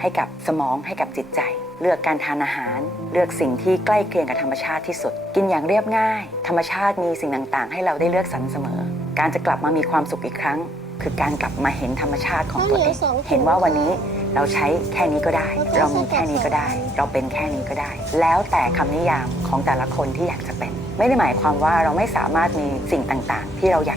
ให้กับสมองให้กับจิตใจ เลือกการทานอาหาร เลือกสิ่งที่ใกล้เคียงกับธรรมชาติที่สุด กินอย่างเรียบง่าย ธรรมชาติมีสิ่งต่างๆ ให้เราได้เลือกสรรเสมอ การจะกลับมามีความสุขอีกครั้ง คือการกลับมาเห็นธรรมชาติของตัวเอง เห็นว่าวันนี้ เราใช้แค่นี้ก็ได้ เรามีแค่นี้ก็ได้ เราเป็นแค่นี้ก็ได้ แล้วแต่คำนิยามของแต่ละคนที่อยากจะเป็น ไม่ได้หมายความว่าเราไม่สามารถมีสิ่งต่างๆ ที่เราอยา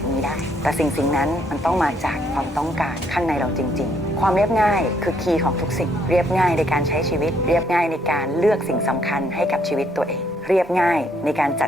กมีได้ แต่สิ่งสิ่งนั้นมันต้องมาจากความต้องการข้างในเราจริง ๆ ความเรียบง่ายคือคีย์ของทุกสิ่ง เรียบง่ายในการใช้ชีวิต เรียบง่ายในการเลือกสิ่งสำคัญให้กับชีวิตตัวเอง เรียบง่ายในการจัด